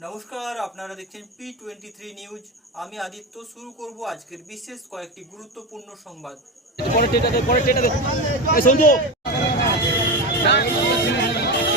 নমস্কার আপনারা দেখছেন পি টোয়েন্টি থ্রি নিউজ আমি আদিত্য শুরু করব আজকের বিশেষ কয়েকটি গুরুত্বপূর্ণ সংবাদ।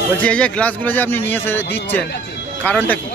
বলছি এই যে গ্লাসগুলো যে আপনি নিয়ে এসে দিচ্ছেন কারণটা কি?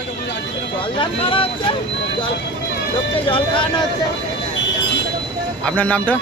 আপনার নামটা?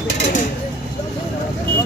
আমার এই- এই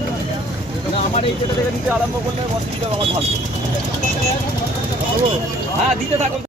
প- না, আমার এই টেটা থেকে নিতে আরম্ভ করলে অসুবিধা আমার ভালো। হ্যাঁ দিতে থাকুন।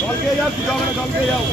জল খেয়ে যাও জল খেয়ে যাও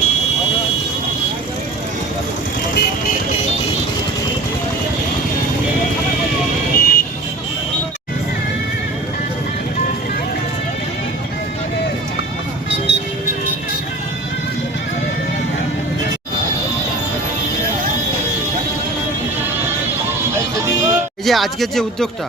এই যে আজকের যে উদ্যোগটা,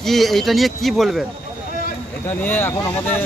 কি এইটা নিয়ে কি বলবেন? এটা নিয়ে এখন আমাদের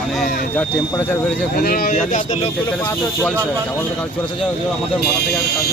মানে যা টেম্পারেচার বেড়েছে বিয়াল্লিশ তেতাল্লিশ চুয়াল্লিশ আমাদের আমাদের মাথা থেকে একটা কাজ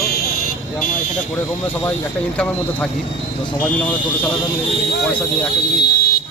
যে আমরা এখানে করে কমবে সবাই একটা ইনকামের মধ্যে থাকি। তো সবাই মিলে আমাদের টোটো চালাতে পয়সা দিয়ে একটা যদি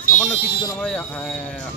সামান্য কিছু জন আমরা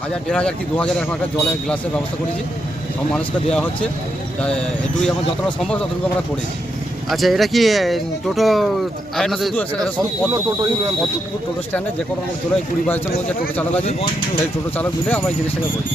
হাজার, দেড় হাজার কি দু হাজার এখন একটা জলের গ্লাসের ব্যবস্থা করেছি, সব মানুষকে দেওয়া হচ্ছে। তাই এটুকুই আমার যতটা সম্ভব ততটুকু আমরা করেছি। আচ্ছা এটা কি টোটো আপনাদের সম্পূর্ণ টোটো টোটো স্ট্যান্ডে যে কোনো জোলাই কুড়ি বাইশের মধ্যে টোটো চালক আছে সেই টোটো চালক মিলে আমরা এই জিনিসটাকে করি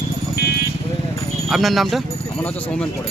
আপনার নামটা? আমার হচ্ছে সৌমেন পড়ে।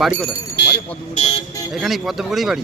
বাড়ি কোথায়? বাড়ি পদ্মপুকুর এখানেই বাড়ি।